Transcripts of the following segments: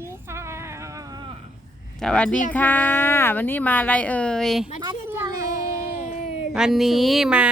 ดีค่ะ สวัสดีค่ะ วันนี้มาอะไรเอ่ย มาเที่ยวทะเลวันนี้มา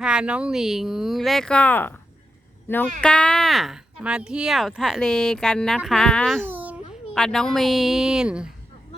พาน้องหนิงและก็น้องก้า มาเที่ยวทะเลกันนะคะกับน้องมีน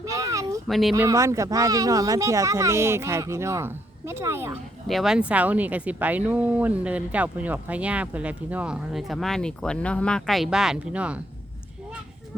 แม่อันนี้วันนี้เมมอนกับพาที่นอนมาเที่ยวทะเลค่ะพี่น้องเม็ดอะไรอะเดี๋ยววันเสาร์นี่ก็สิไปนู่นเดินเจ้าพญอกพญาเพื่อนอะไรพี่น้องเลยกับมานี่ก่อนเนาะมาใกล้บ้านพี่น้อง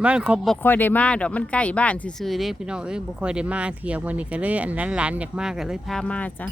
มันครบบ่ค่อยได้มาดอกมันใกล้บ้านซื่อๆเด้พี่น้องเอ้ยบ่ค่อยได้มาเที่ยววันนี้ก็เลย อันนั้นหลานอยากมาก็เลยพามาจ้ะ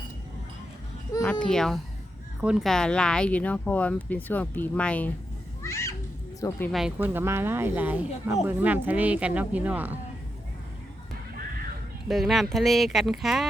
มาเที่ยว คนก็หลายอยู่เนาะเพราะว่ามันเป็นช่วงปีใหม่ช่วงปีใหม่คนก็มาหลายหลายมาเบิ่งน้ำทะเลกันเนาะพี่น้องเบิ่งน้ำทะเลกันค่ะ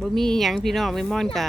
บ่มีหยังพี่น้องไม่ม่อนกะ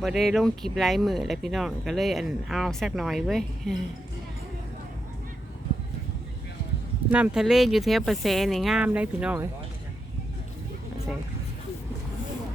บ่ได้ลงคลิปไลายมือเลยพี่น้องก็เลยอันเอาสักหน่อยเว้ย น้ำทะเลอยู่แถวประแสนี่งามได้พี่น้องเอ้ยประแส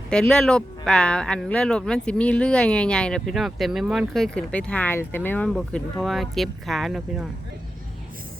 แต่เรือลบอ่าอันเรือลบมันสิมีเรือใหญ่ๆนะพี่น้องแต่แม่ม่อนเคยขึ้นไปถ่าย แต่แม่ม่อนบ่ขึ้นเพราะว่าเจ็บขาเนาะพี่น้อง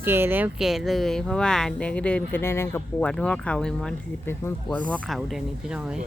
แก่แล้วแก่เลย เพราะว่าเดินเดินขึ้นได้นั่นก็ปวดหัวเข่าแม่ม่อนสิเป็นคนปวดหัวเข่าเดี๋ยวนี้พี่น้องเอ้ย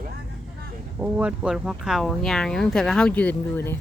ปวดปวดหัวเข่ายางยังเธอก็เฮายืนอยู่เนี่ย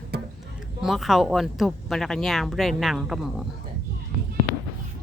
หัวเข่าอ่อนตุบมันแล้วก็ยางบ่ได้นั่งกับหมอ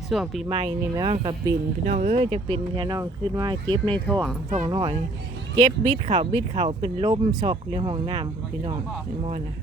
ช่วงปีใหม่นี่แม่ว่ากับปินพี่น้องเอ้ยจะปินพี่น้องขึ้นว่าเจ็บในท้องท้องน้อยนี่เจ็บบิดเข่าบิดเข่าเป็นลมซอกในห้องน้ำพี่น้องในมอนนะ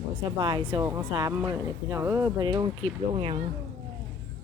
บ่สบายสองสามมือเลยพี่น้องเออไปได้ลงคลิปลงหยัง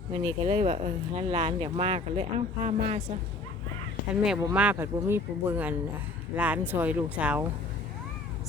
วันนี้ก็เลยว่าเออร้านร้านๆอยากมาก็เลยอ้าวพามาซะท่านแม่บ่มาผัดบ่มีผู้เบิ่งอันร้านซอยลูกสาว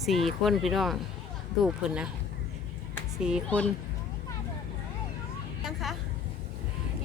สี่คนพี่น้องลูกเพิ่นนะสี่คน ยังคะ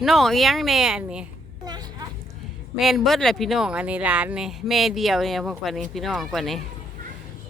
น้องเอียงแน่อันนี้แม่นเบิดแหละพี่น้องอันนี้ร้านนี่แม่เดียวเนี่ยพวกกว่านี้พี่น้องกว่านี้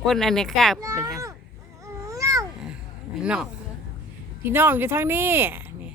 คนอันนี้กล้าเป็นไงน้องพี่น้องอยู่ทางนี้นี่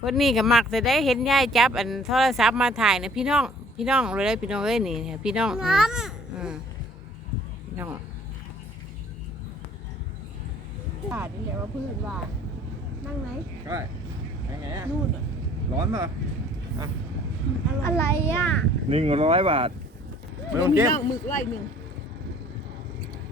คนนี้ก็มักจะได้เห็นยายจับ อันโทรศัพท์มาถ่ายนะพี่น้อง พี่น้องเลยได้พี่น้องเอ้ยนี่พี่น้องอืมอืมพี่น้องขาดนี่แหละว่าเพื่อนว่านั่งไหนใช่ ยังไงอะนู่นอะร้อนป่ะอะไรอะหนึ่งร้อยบาท ไม่ต้องเก็บหมึกไล่หนึ่ง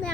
แม่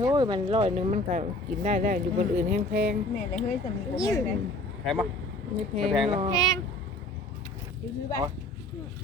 โอ้ยมันร้อยหนึ่งมันก็กินได้ได้อยู่บนอื่นแห้งแพงแม่เลยเฮ้ยจะมีกูแม่เลยแพงปะๆไม่แพงไม่แพงหรนะอกแพงซื้อไป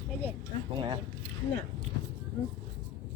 ไม่เด็ดตรงไหนอะเนี่ย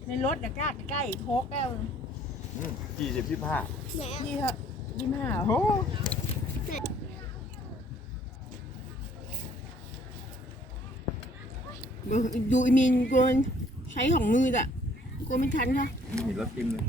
ในรถเดี๋ยวกล้าใกล้ๆโทกแก้วกี่สิบสิบห้าไหนอะยี่เถอะยี่ห้าโห ดูอีมีนกลัวใช้ของมืออะกลัวไม่ทันค่ะมีรถจิ้มเลย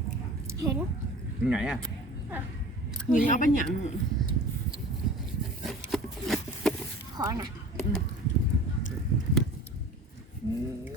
เห็นยังไงอะยิงเอาปัญญาขอหน่ะ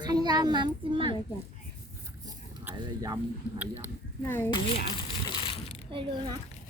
ขันยามัมกินมาขายอะไรยำขายยไหนไม่อยากไปดูนะำ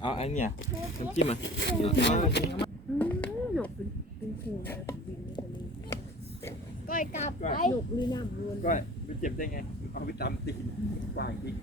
เอาไอ้เนี่ยน้ำจิ้มอะ หยกเป็นเป็นผูกก้อยกลับไปหยกหรือน้ำรวนก็ไปเจ็บได้ไงเอาไปตำตีนกว้างจริง